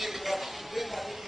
aquele que é verdadeiro.